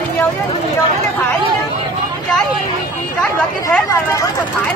thì nhiều chứ, nhiều cái phải chứ. Cái cái loại như thế là vẫn còn phải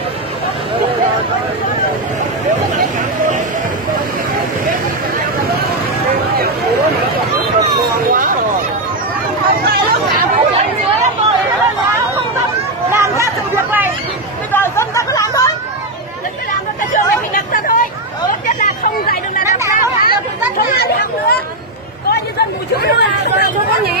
Chúng là con nhỉ?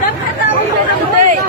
Đất hết đâu, không được đi.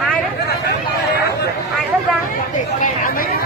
Ai đó. Ai đó ra.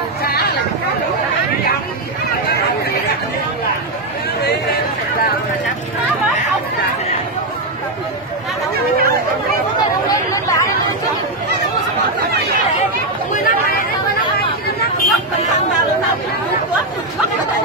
Hãy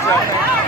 subscribe